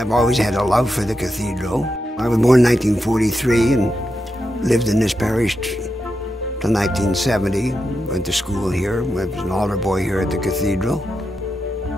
I've always had a love for the cathedral. I was born in 1943 and lived in this parish till 1970. Went to school here, was an altar boy here at the cathedral.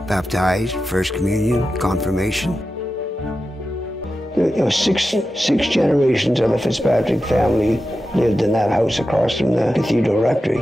Baptized, First Communion, Confirmation. There were six, six generations of the Fitzpatrick family lived in that house across from the cathedral rectory.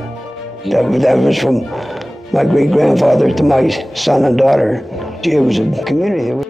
That, that was from my great grandfather to my son and daughter. It was a community.